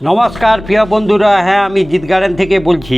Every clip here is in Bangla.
নমস্কার, প্রিয় বন্ধুরা হ্যাঁ আমি জিত গার্ডেন থেকে বলছি।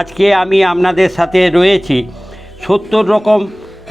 আজকে আমি আপনাদের সাথে রয়েছি সত্তর রকম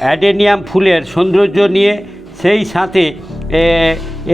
অ্যাডেনিয়াম ফুলের সৌন্দর্য নিয়ে, সেই সাথে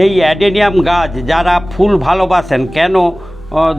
এই অ্যাডেনিয়াম গাছ যারা ফুল ভালোবাসেন, কেন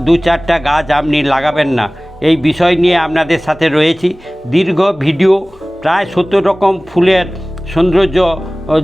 দু চারটা গাছ আপনি লাগাবেন না? এই বিষয় নিয়ে আপনাদের সাথে রয়েছি। দীর্ঘ ভিডিও, প্রায় সত্তর রকম ফুলের সৌন্দর্য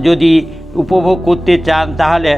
যদি উপভোগ করতে চান, তাহলে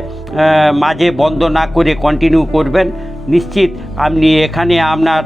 মাঝে বন্ধ না করে কন্টিনিউ করবেন। নিশ্চিত আপনি এখানে আপনার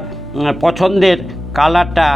পছন্দের কালারটা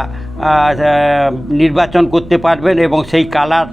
নির্বাচন করতে পারবেন এবং সেই কালার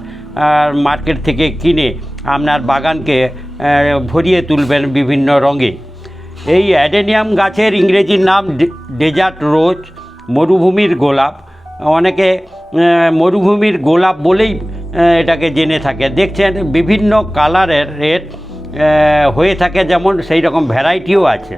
মার্কেট থেকে কিনে আপনার বাগানকে ভরিয়ে তুলবেন বিভিন্ন রঙে। এই অ্যাডেনিয়াম গাছের ইংরেজির নাম ডেজার্ট রোজ, মরুভূমির গোলাপ। অনেকে মরুভূমির গোলাপ বলেই এটাকে জেনে থাকে। দেখছেন, বিভিন্ন কালারের হয়ে থাকে যেমন সেই রকম ভ্যারাইটিও আছে।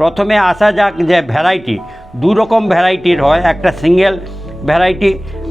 প্রথমে আসা যাক যে ভ্যারাইটি দু রকম ভ্যারাইটির হয়, একটা সিঙ্গেল ভ্যারাইটি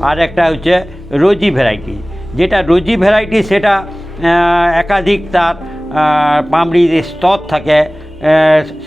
আর একটা হচ্ছে রোজি ভ্যারাইটি যেটা রোজি ভ্যারাইটি সেটা একাধিক তার পামড়ির স্তর থাকে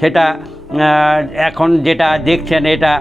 সেটা এখন যেটা দেখছেন এটা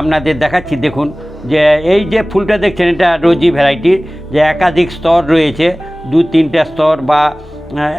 আপনাদের দেখাচ্ছি, দেখুন, যে এই যে ফুলটা দেখছেন এটা রোজি ভ্যারাইটি যে একাধিক স্তর রয়েছে, দু তিনটা স্তর বা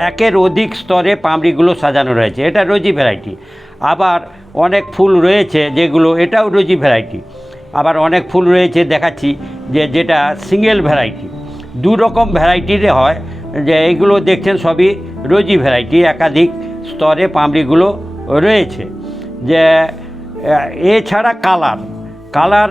একের অধিক স্তরে পামড়িগুলো সাজানো রয়েছে। এটা রোজি ভ্যারাইটি। আবার অনেক ফুল রয়েছে যেগুলো, এটাও রোজি ভ্যারাইটি। আবার অনেক ফুল রয়েছে, দেখাচ্ছি, যে যেটা সিঙ্গেল ভ্যারাইটি। দু রকম ভ্যারাইটির হয়, যে এইগুলো দেখছেন সবই রোজি ভ্যারাইটি, একাধিক স্তরে পামড়িগুলো রয়েছে। যে এছাড়া কালার। কালার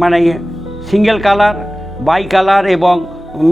মানে সিঙ্গেল কালার, বাই কালার এবং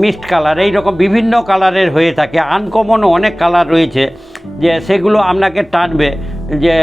মিক্সড কালার এই রকম বিভিন্ন কালারের হয়ে থাকে। আনকমনও অনেক কালার রয়েছে যে সেগুলো আপনাকে টানবে, যে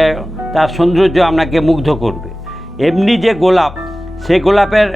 তার সৌন্দর্য আপনাকে মুগ্ধ করবে। এমনি যে গোলাপ, সে গোলাপের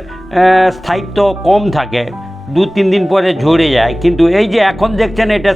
স্থায়িত্ব কম থাকে, দু, তিন দিন পরে ঝরে যায়। কিন্তু এই যে এখন দেখছেন এটা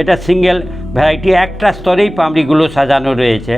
এটা সিঙ্গেল ভ্যারাইটি, একটা স্তরেই পামড়িগুলো সাজানো রয়েছে।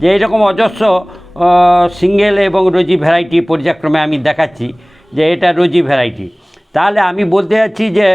যে এইরকম অজস্র সিঙ্গেল এবং রোজি ভ্যারাইটি পর্যায়ক্রমে আমি দেখাচ্ছি যে এটা রোজি ভ্যারাইটি। তাহলে আমি বলতে যাচ্ছি যে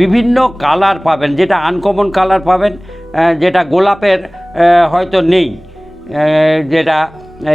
বিভিন্ন কালার পাবেন, যেটা আনকমন কালার পাবেন যেটা গোলাপের হয়তো নেই যেটা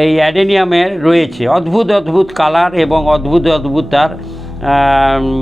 এই অ্যাডেনিয়ামের রয়েছে। অদ্ভুত অদ্ভুত কালার এবং অদ্ভুত অদ্ভুত তার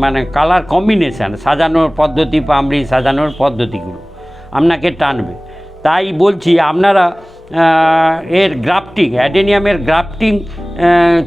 মানে কালার কম্বিনেশান, সাজানোর পদ্ধতি পামড়ি সাজানোর পদ্ধতিগুলো আপনাকে টানবে। তাই বলছি, আপনারা এর গ্রাফটিং, অ্যাডেনিয়ামের গ্রাফটিং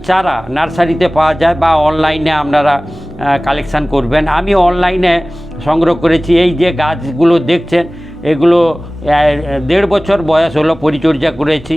চারা নার্সারিতে পাওয়া যায় বা অনলাইনে আপনারা কালেকশান করবেন। আমি অনলাইনে সংগ্রহ করেছি। এই যে গাছগুলো দেখছেন, এগুলো দেড় বছর বয়স হলো পরিচর্যা করেছি।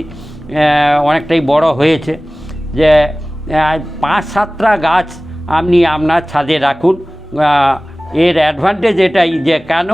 অনেকটাই বড় হয়েছে। যে পাঁচ সাতটা গাছ আপনি আপনার ছাদে রাখুন। এর অ্যাডভান্টেজ এটাই যে, কেন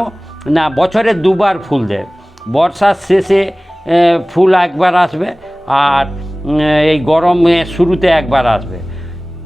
না, বছরে দুবার ফুল দেয়। বর্ষার শেষে ফুল একবার আসবে আর এই গরমে শুরুতে একবার আসবে।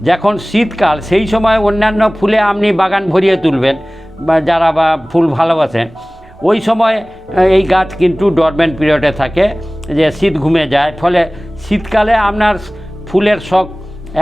যখন শীতকাল, সেই সময় অন্যান্য ফুলে আপনি বাগান ভরিয়ে তুলবেন, বা যারা বা ফুল ভালোবাসেন, ওই সময় এই গাছ কিন্তু ডরমেন্ট পিরিয়ডে থাকে, যে শীত ঘুমে যায়। ফলে শীতকালে আপনার ফুলের শখ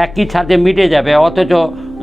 একই ছাদে মিটে যাবে, অথচ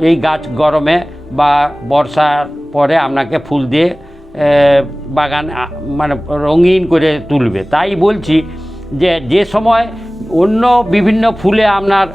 এই গাছ গরমে বা বর্ষার পরে আপনাকে ফুল দিয়ে বাগান মানে রঙিন করে তুলবে। তাই বলছি যে যে সময় অন্য বিভিন্ন ফুলে আপনার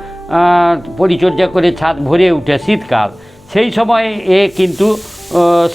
পরিচর্যা করে ছাদ ভরে উঠে শীতকাল। সেই সময় এ কিন্তু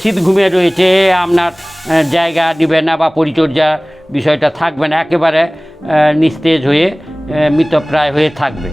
শীত ঘুমে রয়েছে আপনার জায়গা নেবে না বা পরিচর্যা বিষয়টা থাকবে না, একেবারে নিস্তেজ হয়ে মৃতপ্রায় হয়ে থাকবে।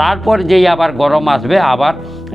তারপর যেই আবার গরম আসবে, আবার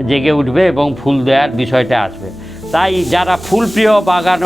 জেগে উঠবে এবং ফুল দেওয়ার বিষয়টা আসবে। তাই যারা ফুল প্রিয় বাগান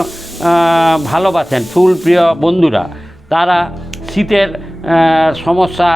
ভালোবাসেন ফুল প্রিয় বন্ধুরা, তারা শীতের সমস্যা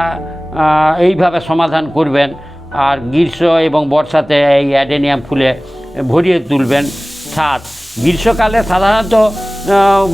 এইভাবে সমাধান করবেন আর গ্রীষ্ম এবং বর্ষাতে এই অ্যাডেনিয়াম ফুলে ভরিয়ে তুলবেন ছাদ। গ্রীষ্মকালে সাধারণত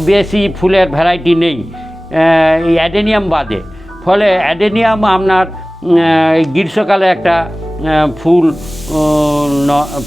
বেশি ফুলের ভ্যারাইটি নেই এই অ্যাডেনিয়াম বাদে। ফলে অ্যাডেনিয়াম আপনার এই গ্রীষ্মকালে একটা ফুল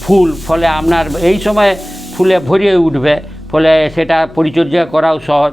ফুল, ফলে আপনার এই সময় ফুলে ভরিয়ে উঠবে, ফলে সেটা পরিচর্যা করাও সহজ।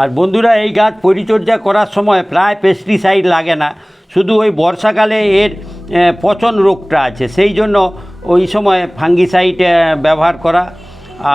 আর বন্ধুরা, এই গাছ পরিচর্যা করার সময় প্রায় পেস্টিসাইড লাগে না। শুধু ওই বর্ষাকালে এর পচন রোগটা আছে। সেই জন্য ওই সময় ফাঙ্গিসাইড ব্যবহার করা।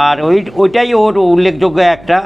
আর ওই, ওইটাই ওর উল্লেখযোগ্য একটা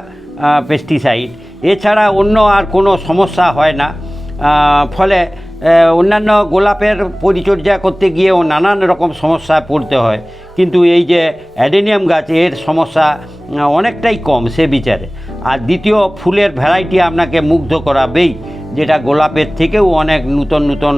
পেস্টিসাইড এছাড়া অন্য আর কোনো সমস্যা হয় না। ফলে অন্যান্য গোলাপের পরিচর্যা করতে গিয়েও নানান রকম সমস্যায় পড়তে হয়। কিন্তু এই যে অ্যাডেনিয়াম গাছ, এর সমস্যা অনেকটাই কম সে বিচারে। আর দ্বিতীয়, ফুলের ভ্যারাইটি আপনাকে মুগ্ধ করাবেই, যেটা গোলাপের থেকেও অনেক নূতন নূতন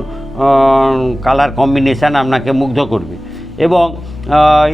কালার কম্বিনেশান আপনাকে মুগ্ধ করবে। এবং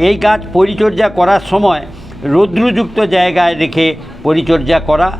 এই গাছ পরিচর্যা করার সময় রৌদ্রযুক্ত জায়গায় রেখে পরিচর্যা করা,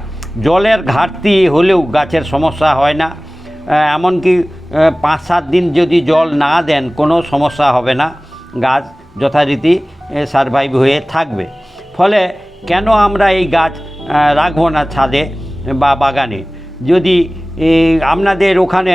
জলের ঘাটতি হলেও গাছের সমস্যা হয় না। এমনকি পাঁচ সাত দিন যদি জল না দেন, কোনো সমস্যা হবে না। গাছ যথারীতি সারভাইভ হয়ে থাকবে। ফলে কেন আমরা এই গাছ রাখব না ছাদে বা বাগানে? যদি আপনাদের ওখানে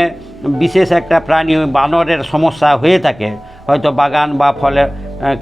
বিশেষ একটা প্রাণী বানরের সমস্যা হয়ে থাকে, হয়তো বাগান বা ফলে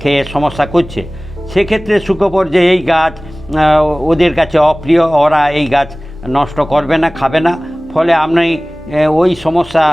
খেয়ে সমস্যা করছে। সেক্ষেত্রে সুখবর যে এই গাছ ওদের কাছে অপ্রিয়, ওরা এই গাছ নষ্ট করবে না, খাবে না। ফলে আপনি ওই সমস্যা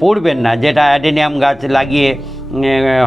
পড়বেন না, যেটা অ্যাডেনিয়াম গাছ লাগিয়ে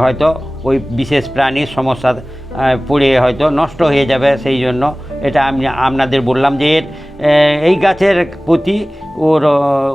হয়তো ওই বিশেষ প্রাণীর সমস্যা পড়ে হয়তো নষ্ট হয়ে যাবে, সেই জন্য এটা আমি আপনাদের বললাম যে এর এই গাছের প্রতি ওর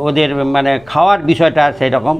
ওদের মানে খাওয়ার বিষয়টা সেরকম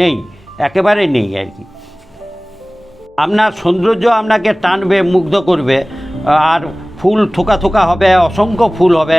নেই, একেবারে নেই আর কি। আপনার সৌন্দর্য আপনাকে টানবে, মুগ্ধ করবে, আর ফুল থোকা থোকা হবে, অসংখ্য ফুল হবে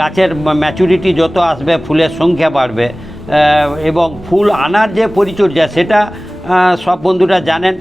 গাছের ম্যাচুরিটি যত আসবে, ফুলের সংখ্যা বাড়বে এবং ফুল আনার যে পরিচর্যা, সেটা সব বন্ধুরা জানেন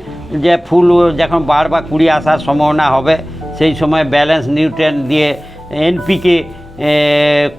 যে ফুল যখন বার বা কুড়ি আসার সম্ভাবনা হবে, সেই সময় ব্যালেন্স নিউট্রেন দিয়ে এনপিকে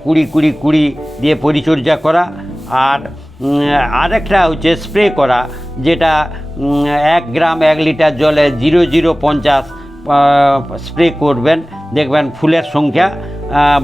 কুড়ি কুড়ি কুড়ি দিয়ে পরিচর্যা করা, আর আরেকটা হচ্ছে স্প্রে করা, যেটা এক গ্রাম এক লিটার জলে জিরো জিরো পঞ্চাশ স্প্রে করবেন, দেখবেন ফুলের সংখ্যা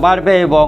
বাড়বে এবং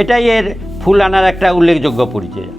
এটাই এর ফুল আনার একটা উল্লেখযোগ্য পরিচয়।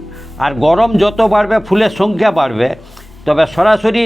আর গরম যত বাড়বে, ফুলের সংখ্যা বাড়বে, তবে সরাসরি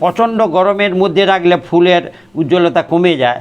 প্রচণ্ড গরমের মধ্যে রাখলে ফুলের উজ্জ্বলতা কমে যায়।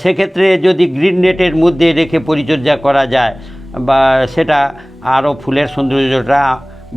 সেক্ষেত্রে যদি গ্রিন নেটের মধ্যে রেখে পরিচর্যা করা যায়, বা সেটা আরও ফুলের সৌন্দর্যটা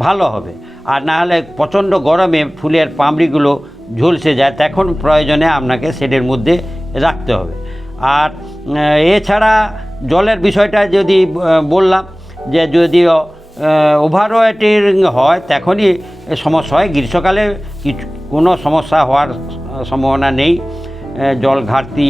ভালো হবে। আর না হলে প্রচণ্ড গরমে ফুলের পামড়িগুলো ঝলসে যায় তখন প্রয়োজনে আপনাকে সেটের মধ্যে রাখতে হবে। আর এছাড়া জলের বিষয়টা যদি বললাম যে যদি ওভার ওয়েটিং হয়, তখনই সমস্যা হয়। গ্রীষ্মকালে কিছু, কোনো সমস্যা হওয়ার সম্ভাবনা নেই। জল ঘাটতি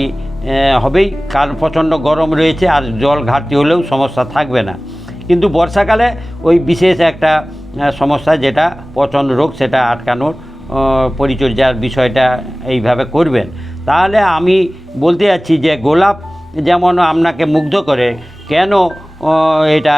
হবেই। কারণ প্রচণ্ড গরম রয়েছে, আর জল ঘাটতি হলেও সমস্যা থাকবে না। কিন্তু বর্ষাকালে ওই বিশেষ একটা সমস্যা যেটা, পচন রোগ, সেটা আটকানোর পরিচর্যার বিষয়টা এইভাবে করবেন। তাহলে আমি বলতে যাচ্ছি যে গোলাপ যেমন আপনাকে মুগ্ধ করে, কেন এটা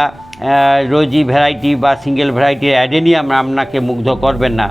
রোজি ভ্যারাইটি বা সিঙ্গেল ভ্যারাইটির অ্যাডেনিয়াম আপনাকে মুগ্ধ করবেন না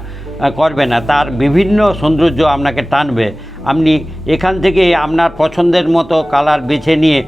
করবে না, তার বিভিন্ন সৌন্দর্য আপনাকে টানবে। আপনি এখান থেকে আপনার পছন্দের মতো কালার বেছে নিয়ে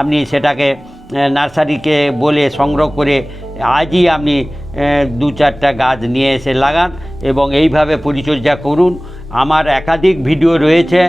আপনি সেটাকে নার্সারিকে বলে সংগ্রহ করে আজই আপনি দু চারটা গাছ নিয়ে এসে লাগান এবং এইভাবে পরিচর্যা করুন। আমার একাধিক ভিডিও রয়েছে,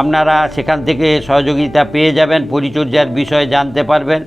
আপনারা সেখান থেকে সহযোগিতা পেয়ে যাবেন, পরিচর্যার বিষয়ে জানতে পারবেন।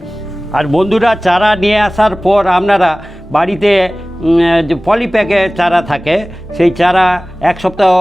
আর বন্ধুরা, চারা নিয়ে আসার পর আপনারা বাড়িতে যে পলিপ্যাকে চারা থাকে, সেই চারা এক সপ্তাহ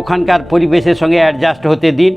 ওখানকার পরিবেশের সঙ্গে অ্যাডজাস্ট হতে দিন।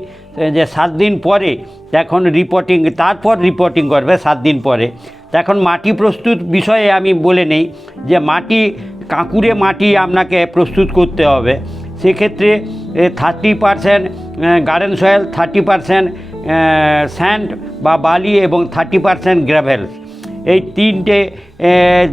যে সাত দিন পরে, এখন রিপোর্টিং তারপর রিপোর্টিং করবে সাত দিন পরে। তখন মাটি প্রস্তুত বিষয়ে আমি বলে নেই যে মাটি কাঁকুরে মাটি আপনাকে প্রস্তুত করতে হবে। সেক্ষেত্রে thirty percent garden soil thirty percent sand বা বালি এবং থার্টি পারসেন্ট গ্রাভেলস এই তিনটে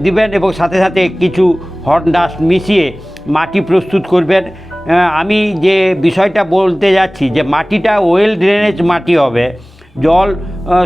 দিবেন এবং সাথে সাথে কিছু হট ডাস্ট মিশিয়ে মাটি প্রস্তুত করবেন। আমি যে বিষয়টা বলতে যাচ্ছি যে মাটিটা ওয়েল ড্রেনেজ মাটি হবে। জল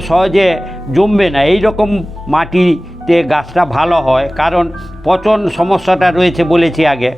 সহজে জমবে না। এই রকম মাটিতে গাছটা ভালো হয়। কারণ পচন সমস্যাটা রয়েছে বলেছি আগে,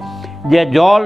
যে জল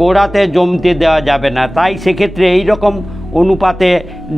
গোড়াতে জমতে দেওয়া যাবে না। তাই সেক্ষেত্রে এই রকম অনুপাতে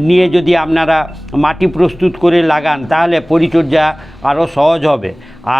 নিয়ে যদি আপনারা মাটি প্রস্তুত করে লাগান, তাহলে পরিচর্যা আরও সহজ হবে।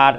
আর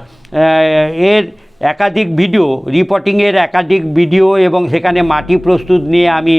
এর একাধিক ভিডিও রিপোর্টিংয়ের একাধিক ভিডিও এবং সেখানে মাটি প্রস্তুত নিয়ে আমি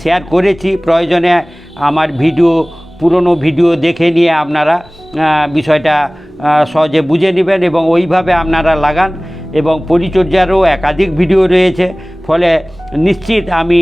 শেয়ার করেছি। প্রয়োজনে আমার ভিডিও, পুরনো ভিডিও দেখে নিয়ে আপনারা বিষয়টা সহজে বুঝে নেবেন এবং ওইভাবে আপনারা লাগান এবং পরিচর্যারও একাধিক ভিডিও রয়েছে। ফলে নিশ্চিত আমি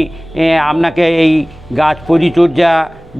আপনাকে এই গাছ পরিচর্যা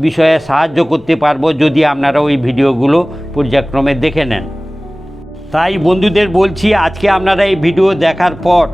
বিষয়ে সাহায্য করতে পারব যদি আপনারা ওই ভিডিওগুলো পর্যায়ক্রমে দেখে নেন। তাই বন্ধুদের বলছি, আজকে আপনারা এই ভিডিও দেখার পর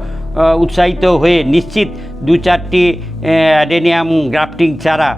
উৎসাহিত হয়ে নিশ্চিত দু চারটি অ্যাডেনিয়াম গ্রাফটিং চারা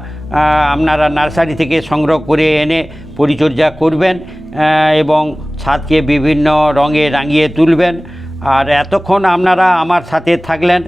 আপনারা নার্সারি থেকে সংগ্রহ করে এনে পরিচর্যা করবেন এবং ছাদকে বিভিন্ন রঙে রাঙিয়ে তুলবেন। আর এতক্ষণ আপনারা আমার সাথে থাকলেন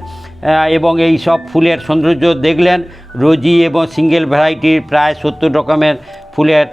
এবং এই সব ফুলের সৌন্দর্য দেখলেন। রোজি এবং সিঙ্গেল ভ্যারাইটির প্রায় সত্তর রকমের ফুলের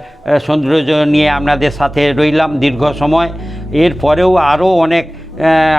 সৌন্দর্য নিয়ে আপনাদের সাথে রইলাম দীর্ঘ সময়। এরপরেও আরও অনেক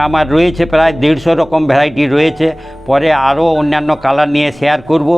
আমার রয়েছে, প্রায় দেড়শো রকম ভ্যারাইটি রয়েছে। পরে আরও অন্যান্য কালার নিয়ে শেয়ার করব।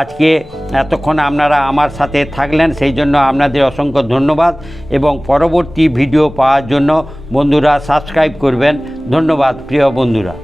আজকে এতক্ষণ আপনারা আমার সাথে থাকলেন, সেই জন্য আপনাদের অসংখ্য ধন্যবাদ। এবং পরবর্তী ভিডিও পাওয়ার জন্য বন্ধুরা সাবস্ক্রাইব করবেন। ধন্যবাদ, প্রিয় বন্ধুরা।